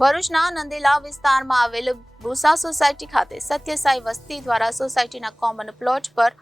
ભરૂચના નંદેલા વિસ્તારમાં આવેલ ભૂસા સોસાયટી ખાતે સત્યસાઈ વસ્તી દ્વારા સોસાયટીના કોમન પ્લોટ પર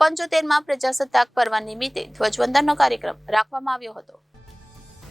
પંચોતેરમાં પ્રજાસત્તાક પર્વ નિમિત્તે ધ્વજવંદનનો કાર્યક્રમ રાખવામાં આવ્યો હતો.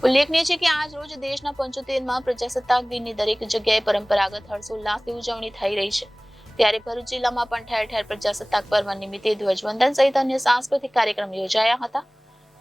ઉલ્લેખનીય છે કે આજ રોજ દેશના પંચોતેરમાં પ્રજાસત્તાક દિનની દરેક જગ્યાએ પરંપરાગત હર્ષોલ્લાસથી ઉજવણી થઈ રહી છે. ત્યારે ભરૂચ જિલ્લામાં પણ ઠેર ઠેર પ્રજાસત્તાક પર્વ નિમિત્તે ધ્વજવંદન સહિત અન્ય સાંસ્કૃતિક કાર્યક્રમ યોજાયા હતા.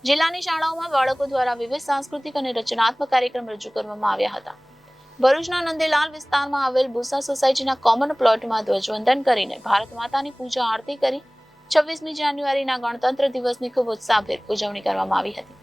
જિલ્લાની શાળાઓમાં બાળકો દ્વારા વિવિધ સાંસ્કૃતિક અને રચનાત્મક કાર્યક્રમ રજૂ કરવામાં આવ્યા હતા. ભરૂચના નંદીલાલ વિસ્તારમાં આવેલ ભૂસા સોસાયટીના કોમન પ્લોટમાં ધ્વજવંદન કરીને ભારત માતાની પૂજા આરતી કરી છવ્વીસમી જાન્યુઆરીના ગણતંત્ર દિવસની ખૂબ ઉત્સાહભેર ઉજવણી કરવામાં આવી હતી.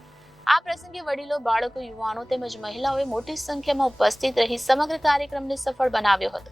આ પ્રસંગે વડીલો, બાળકો, યુવાનો તેમજ મહિલાઓએ મોટી સંખ્યામાં ઉપસ્થિત રહી સમગ્ર કાર્યક્રમને સફળ બનાવ્યો હતો.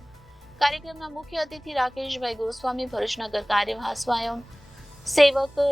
કાર્યક્રમના મુખ્ય અતિથિ રાકેશભાઈ ગોસ્વામી ભરૂચ નગર કાર્યવાહ સ્વયં સેવક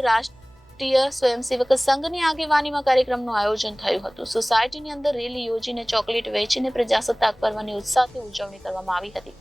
રાષ્ટ્રીય સ્વયંસેવક સંઘની આગેવાનીમાં કાર્યક્રમનું આયોજન થયું હતું. સોસાયટીની અંદર રેલી યોજીને ચોકલેટ વેચીને પ્રજાસત્તાક પર્વની ઉત્સાહથી ઉજવણી કરવામાં આવી હતી.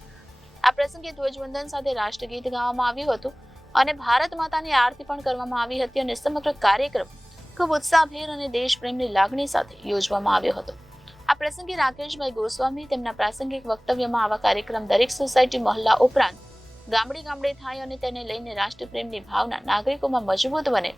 આ પ્રસંગે ધ્વજવંદન સાથે રાષ્ટ્રગીત ગાવામાં આવ્યું હતું અને ભારત માતાની આરતી પણ કરવામાં આવી હતી અને સમગ્ર કાર્યક્રમ ખૂબ ઉત્સાહભેર અને દેશપ્રેમની લાગણી સાથે યોજવામાં આવ્યો હતો. આ પ્રસંગે રાકેશભાઈ ગોસ્વામી તેમના પ્રાસંગિક વક્તવ્યમાં આવા કાર્યક્રમ દરેક સોસાયટી મહલ્લા ઉપરાંત ગામડે ગામડે થાય અને તેને લઈને રાષ્ટ્રપ્રેમની ભાવના નાગરિકોમાં મજબૂત બને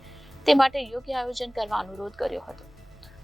તે માટે યોગ્ય આયોજન કરવા અનુરોધ કર્યો હતો.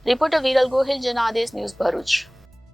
Reporter Viral Gohil Janadesh news Bharuch.